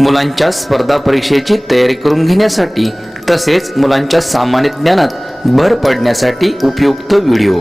मुलांच्या स्पर्धा परीक्षेची तयारी करून घेण्यासाठी तसेच मुलांच्या सामान्य ज्ञानात भर पडण्यासाठी उपयुक्त व्हिडिओ.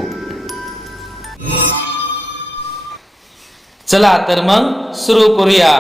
चला तर मग सुरू करूया.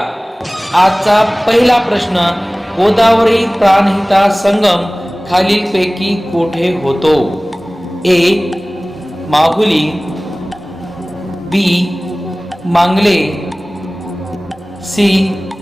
आजचा पहिला प्रश्न गोदावरी प्राणहिता संगम खालीलपैकी कोठे होतो? ए माहुली बी मांगले सी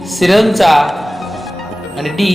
सिरंचा आणि डी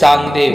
चांगदेव.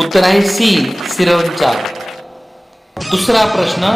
उत्तर आहे सी सिरंचा दुसरा प्रश्न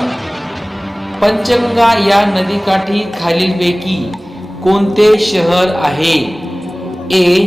पंचगंगा या नदीकाठी खालीलपैकी कोणते शहर आहे? A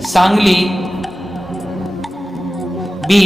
Sangli B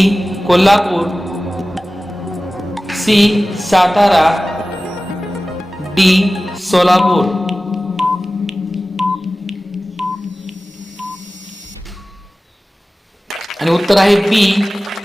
Kolhapur C Satara D Solapur. आणि उत्तर आहे बी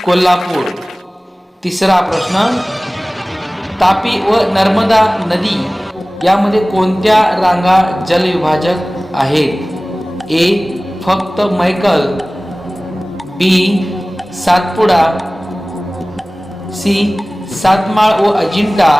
कोल्हापूर. तिसरा प्रश्न तापी व नर्मदा नदी यामध्ये कोणत्या रांगा जलविभाजक आहेत? ए फक्त मैकल बी सातपुडा सी सातमाळ व अजिंठा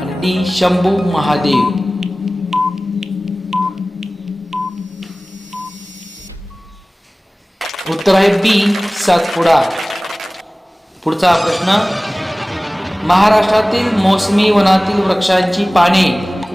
आणि डी शंभू महादेव. उत्तर आहे बी सातपुडा. पुढचा प्रश्न महाराष्ट्रातील मोसमी वनातील वृक्षांची पाने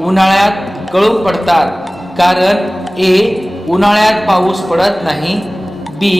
उन्हाळ्यात गळून पडतात कारण ए उन्हाळ्यात पाऊस पडत नाही बी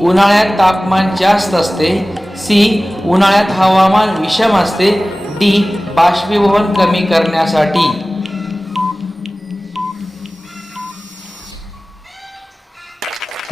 उन्हाळ्यात तापमान जास्त असते सी उन्हाळ्यात हवामान विषम असते. डी बाष्पीभवन कमी करण्यासाठी.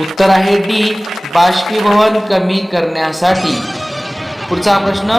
उत्तर आहे डी बाष्पीभवन कमी करण्यासाठी. पुढचा प्रश्न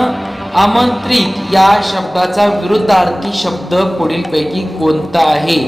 आमंत्रित या शब्दाचा विरुद्धार्थी शब्द पुढीलपैकी कोणता आहे?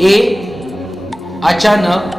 ए अचानक.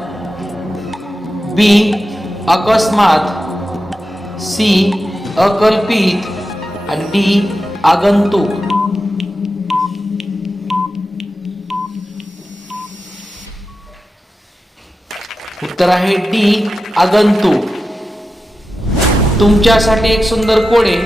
बी अकस्मात. सी अकल्पित आणि डी आगंतुक. उत्तर आहे डी आगंतुक. तुमच्यासाठी एक सुंदर कोडे.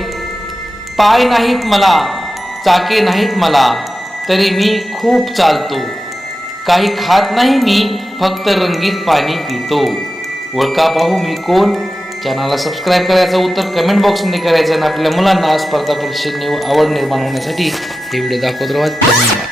पाय नाहीत मला चाके नाहीत मला तरी मी खूप चालतो. काही खात नाही मी फक्त रंगीत पाणी पितो. ओळखा पाहू मी कोण? चॅनलला सबस्क्राईब करायचं उत्तर कमेंट बॉक्समध्ये करायचं आणि आपल्या मुलांना स्पर्धा परीक्षेत आवड निर्माण होण्यासाठी हे व्हिडिओ दाखवत राहा. धन्यवाद.